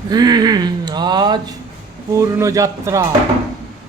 আজ পূর্ণ যাত্রা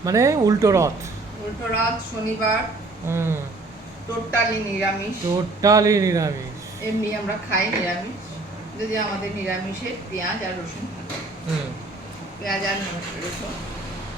মানে উল্টো রথ। উল্টো রথ শনিবার। টোটালি নিরামিষ। টোটালি নিরামিষ। এমনি আমরা খাই নিরামিষ। যদি আমাদের নিরামিষে পেঁয়াজ আর রসুন থাকে। পেঁয়াজ আর রসুন।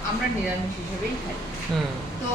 আমরা নিরামিষ হিসেবেই খাই। হুম। তো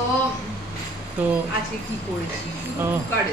তো আজকে কি করেছি? কুকার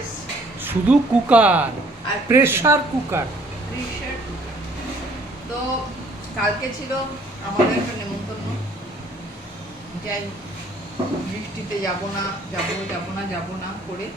শুধু কুকার আর প্রেসার কুকার প্রেশার কুকার তো কালকে ছিল আমাদের একটা নেমন্তন্ন। যাই বৃষ্টিতে যাব না যাব যাব না যাব না করে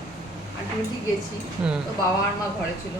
আলটিমেটলি গেছি। তো বাবা আর মা ঘরে ছিল।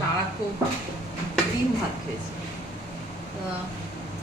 তারা খুব ডিম ভাত খেয়েছে।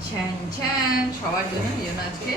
ছ্যান ছ্যান সবার জন্য এই জন্য আজকে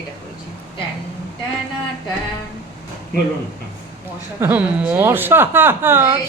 এটা করেছি। ট্যান ট্যানা ট্যান। মশা মশা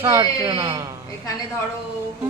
ছাড়ছে না। এখানে ধরো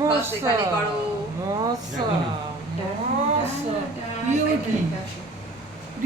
মশা করো। মশা।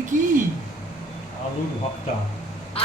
কি আলুর ভক্তা।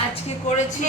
আজকে করেছি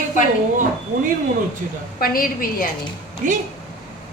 পনির মনে হচ্ছে এটা। পনির বিরিয়ানি। কি?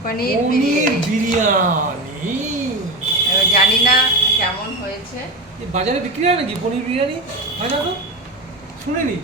পনির পনির বিরিয়ানি। এবার জানি না কেমন হয়েছে। বাজারে বিক্রি হয় নাকি পনির বিরিয়ানি? হয় না তো? শুনিনি।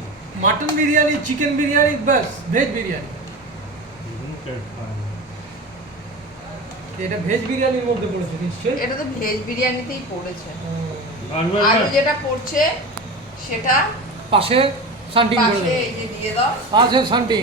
মাটন বিরিয়ানি চিকেন বিরিয়ানি ব্যাস ভেজ বিরিয়ানি। এটা ভেজ বিরিয়ানির মধ্যে পড়েছে নিশ্চয়ই? এটা তো ভেজ বিরিয়ানিতেই পড়েছে। আলু যেটা পড়ছে সেটা পাশে সান্টিং পাশে এই যে দিয়ে দাও। পাশে সান্টিং।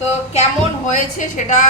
তো কেমন হয়েছে সেটা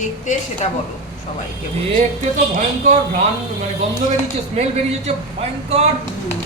দেখতে সেটা বলো সবাইকে দেখতে তো ভয়ঙ্কর ঘ্রাণ মানে গন্ধ বেরিয়েছে স্মেল বেরিয়েছে ভয়ঙ্কর।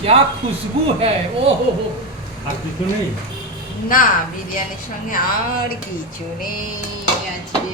যা খুশবু হ্যাঁ ও হো হো। আর কিছু নেই? না বিরিয়ানির সঙ্গে আর কিছু নেই আছে।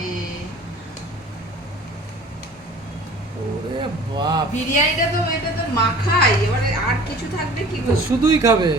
ওরে বাপ। বিরিয়ানিটা তো এটা তো মাখাই এবারে আর কিছু থাকবে কি তো শুধুই খাবে।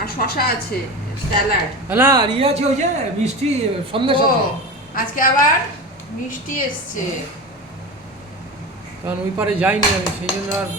আর শশা আছে স্যালাড। না ইয়ে আছে ওই যে মিষ্টি সন্দেশ আছে। আজকে আবার মিষ্টি এসছে। কারণ ওই পারে যাইনি আমি সেই জন্য আর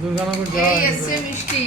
দুর্গানগর যাওয়া এসছে মিষ্টি।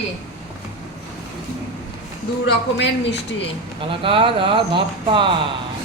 দু রকমের মিষ্টি। কালাকাদ আর ভাপ্পা।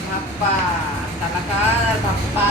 ভাপ্পা কালাকার আর ভাপ্পা।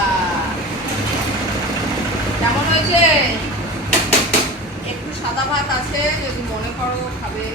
কেমন হয়েছে? একটু সাদা ভাত আছে যদি মনে করো খাবে।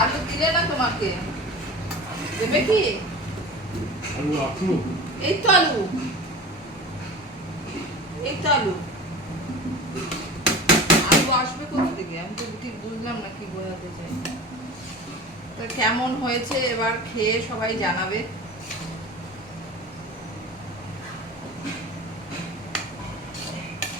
আলু দিলে না তোমাকে? দেবে কি? এই তো আলু। এই তো আলু। আলু আসবে কোথা থেকে? আমি তো ঠিক বুঝলাম না কি বোঝাতে চাই। তা কেমন হয়েছে? এবার খেয়ে সবাই জানাবে।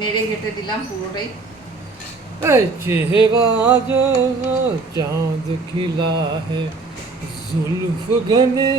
নেড়ে ঘেটে দিলাম পুরোটাই ए चेहरा जो चांद खिला है जुल्फ गने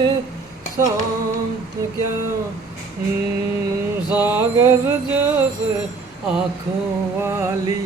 शांत क्या हम्म, सागर जैसे आंखों वाली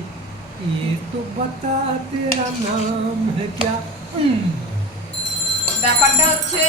ये तो बता तेरा नाम है क्या हम्म, ব্যাপারটা হচ্ছে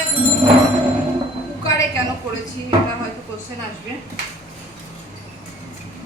কুকারে কেন করেছি এটা হয়তো কোশ্চেন আসবে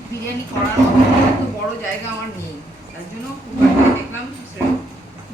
বিরিয়ানি করার মতো এত বড় জায়গা আমার নেই। তার জন্য কুকারটা দেখলাম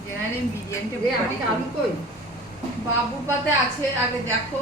জেনারেলি বিরিয়ানিটা কুকারেই আলু। কই? বাবুর পাতে আছে আগে দেখো।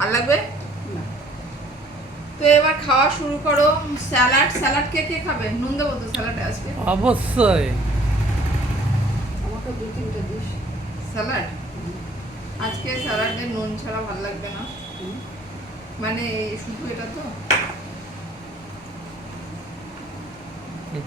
আর লাগবে? তো এবার খাওয়া শুরু করো। স্যালাড স্যালাড কে কে খাবে? নুন দেবো তো স্যালাডে আজকে। অবশ্যই। আমাকে দু তিনটে দিস। স্যালাড? আজকে স্যালাডে নুন ছাড়া ভালো লাগবে না। মানে শুধু এটা তো।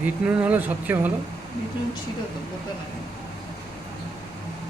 বিট নুন হলো সবচেয়ে ভালো। মিঠুন ছিল তো বোতল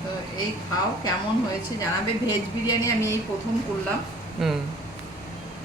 তো এই খাও কেমন হয়েছে জানাবে। ভেজ বিরিয়ানি আমি এই প্রথম করলাম। হুম।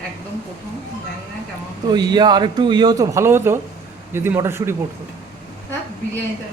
একদম প্রথম জানি না কেমন তো ইয়া আর একটু ইয়েও তো ভালো হতো যদি মটরশুঁটি পড়তো হ্যাঁ বিরিয়ানিটা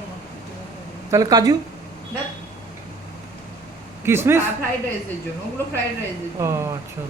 তাহলে কাজু? কিশমিশ ফ্রাইড রাইসের জন্য ওগুলো ফ্রাইড রাইসের ও জন্য আচ্ছা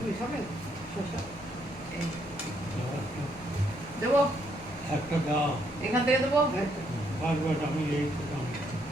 দেবো। একটা দাও। এখান থেকে দেবো। বারবার আমি এই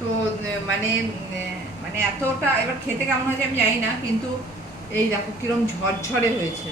তো মানে মানে এতটা এবার খেতে কেমন হয়েছে আমি জানি না কিন্তু এই দেখো কিরম ঝরঝরে হয়েছে।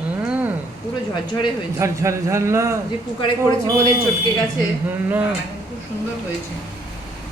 হুম। পুরো ঝরঝরে হয়েছে। ঝাড় ঝাড় না যে কুকারে করেছি বলে চটকে গেছে। হুম, না না, খুব সুন্দর হয়েছে।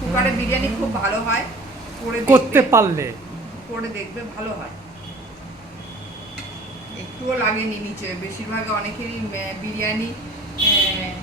কুকারে বিরিয়ানি খুব ভালো হয়। করতে পারলে। করে দেখবে ভালো হয়। একটুও লাগেনি নিচে বেশিরভাগ অনেকেরই বিরিয়ানি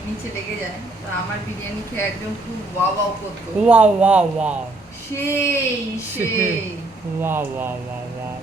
নিচে লেগে যায়। তো আমার বিরিয়ানি খেয়ে একজন খুব ওয়া ওয়াও করতো। Wow wow wow. সেই সেই। Wow wow wow wow.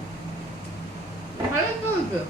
ভালো?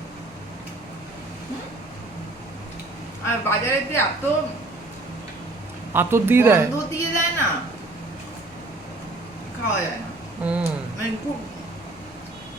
আর বাজারেতে এত আতর দিয়ে দেয়। দিয়ে দেয় না। খাওয়া যায় না। মানে খুব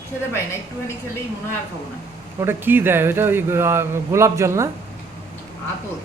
খেতে পারি না একটুখানি খেলেই মনে হয় আর খাব না। ওটা কি দেয়? ওটা ওই গোলাপ জল না? আতর।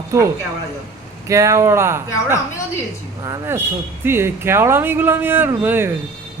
আতর? কেওড়া জল। কেওড়া। কেওড়া আমিও দিয়েছি। মানে সত্যি এই কেওড়ামিগুলো আমি আর মানে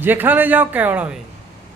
যেখানে যাও কেওড়ামি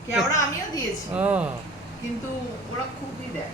কেওড়া আমিও দিয়েছি। ও। কিন্তু ওরা খুবই দেয়।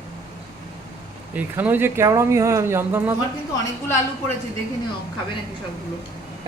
এখানেও যে কেওড়ামি হয় আমি জানতাম না আমার কিন্তু অনেকগুলো আলু পড়েছে দেখে নিও খাবে নাকি সবগুলো?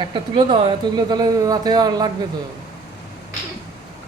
একটা তুলে দাও এতগুলো তাহলে রাতে আর লাগবে তো।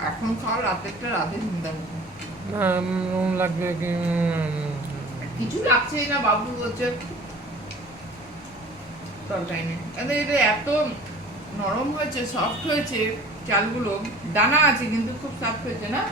এখন খাও রাতেরটা রাতে চিন্তা না লাগবে কি কিছু লাগছেই না বাবু বলছে। তরকারি নেই এটা এত নরম হয়েছে সফট হয়েছে চালগুলো। দানা আছে কিন্তু খুব সফট হয়েছে না?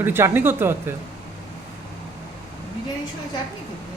একটু চাটনি করতে পারতে? বিরিয়ানির সঙ্গে চাটনি খেতে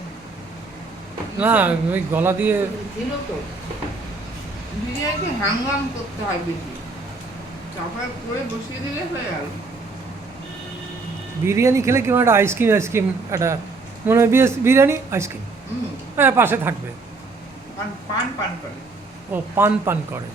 না ওই গলা দিয়ে তো। বিরিয়ানিকে হ্যাঙ্গাম করতে হয় বেশি। চাপড়া করে বসিয়ে দিলে হয়ে গেল। বিরিয়ানি খেলে কেমন একটা আইসক্রিম আইসক্রিম একটা মনে হয় বিয়ে- বিরিয়ানি আইসক্রিম। হুম। হ্যাঁ পাশে থাকবে। পান পান পান করে। ও পান পান করে।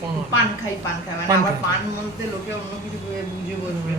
পান। পান খাই পান খাই। মানে পান আবার খাই। পান বলতে লোকে অন্য কিছু বুঝে বুঝে বসবে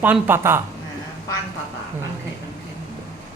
পান পাতা। হ্যাঁ, পান পাতা পান খাই পান খাই।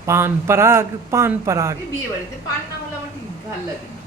পান পরাগ পান পরাগ। এই বিয়ে বাড়িতে পান না হলে আমার ঠিক ভালো লাগে না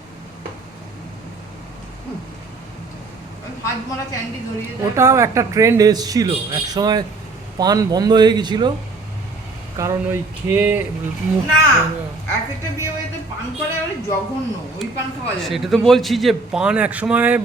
হুম। ওই হাত মারা ক্যান্ডি ধরিয়ে দেয়। ওটাও একটা ট্রেন্ড এসছিল। এক সময় পান বন্ধ হয়ে গেছিল। কারণ ওই খেয়ে মুখ না এক একটা বিয়ে বাড়িতে পান করে আর জঘন্য ওই পান খাওয়া যায় সেটা তো বলছি যে পান এক সময়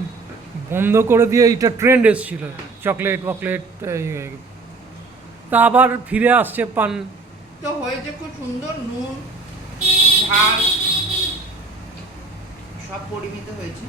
বন্ধ করে দিয়ে এটা ট্রেন্ড এসছিল। চকলেট ফকলেট এই- তা আবার ফিরে আসছে পান। তো হয়েছে খুব সুন্দর নুন ঝাল সব পরিমিত হয়েছে।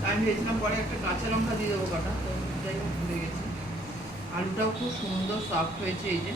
তা আমি ভেবেছিলাম পরে একটা কাঁচা লঙ্কা দিয়ে দেবো কটা। তো যাই হোক ভুলে গেছি। আলুটাও খুব সুন্দর সফট হয়েছে এই যে।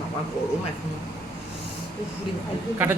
বাবা গরম এখনও। পুরি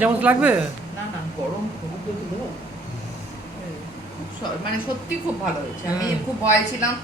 চামচ লাগবে? না না গরম খুব দেবো? মানে সত্যি খুব ভালো হয়েছে। আমি খুব ভয় ছিলাম।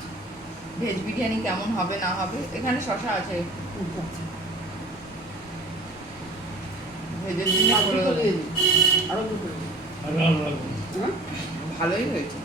ভেজ বিরিয়ানি কেমন হবে না হবে এখানে শশা আছে হুম, আচ্ছা। ভেজের দিনে আর করে দুটো দেবো। দিয়ে দিই। আরও দুটো দিই। আর হ্যাঁ? ভালোই হয়েছে।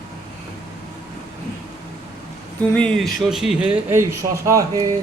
তুমি শশী হে এই শশা হে।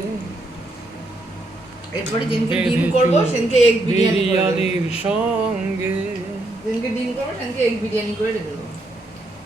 এরপরে যেদিনকে ডিম করব সেদিনকে এগ বিরিয়ানি বিরিয়ানির সঙ্গে। যেদিনকে ডিম করব সেদিনকে এগ বিরিয়ানি করে রেখে দেবো।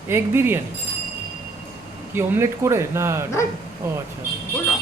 এগ বিরিয়ানি? কি অমলেট করে? না। ও আচ্ছা। বললাম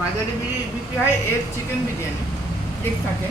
বাজারে বিক্রি হয় এগ চিকেন বিরিয়ানি এগ থাকে।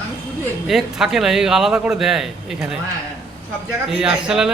আমি শুধু এগ থাকে না এগ আলাদা করে দেয় এখানে। হ্যাঁ সব জায়গাতেই এই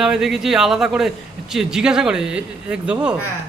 আমি দেখেছি আলাদা করে জিজ্ঞাসা করে এগ দেবো? হ্যাঁ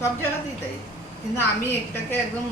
সব জায়গাতেই তাই কিন্তু আমি এগটাকে একদম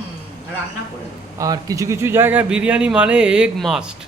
রান্না করে আর কিছু কিছু জায়গায় বিরিয়ানি মানে এগ মাস্ট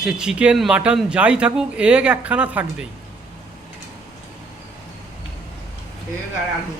সে চিকেন মাটন যাই থাকুক এগ একখানা থাকবেই। এগ আর আলু।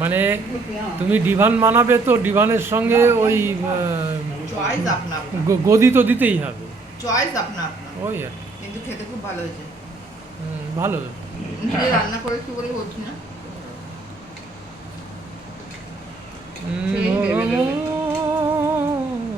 মানে তুমি ডিভান বানাবে তো ডিভানের সঙ্গে ওই আপনা গদি তো দিতেই হবে। চয়েস আপনা আপনার। ওই আর কি। কিন্তু খেতে খুব ভালো হয়েছে। ভালো নিজে রান্না করেছি বলে বলছি না?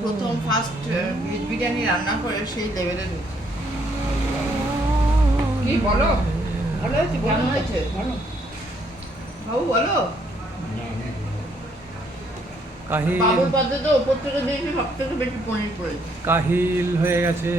প্রথম ফার্স্ট ভেজ বিরিয়ানি রান্না করে সেই লেভেলের কি বলো? ভালো হয়েছে কেমন হয়েছে? ভালো। বাবু বলো কাহিল বাবুর পাতে তো ওপর থেকে দিয়েছি সব থেকে বেশি পনির পড়েছে কাহিল হয়ে গেছে।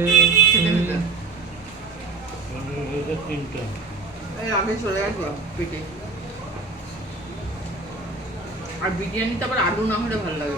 আর বিরিয়ানিতে আবার আলু না হলে ভালো লাগে?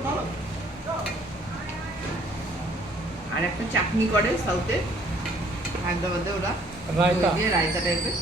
আর একটা চাটনি করে সাউথে। হায়দ্রাবাদে ওরা। রায়তা। রায়তা টাইপের।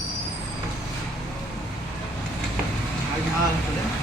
ঝাল করে।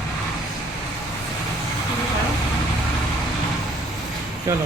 চলো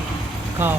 খাও।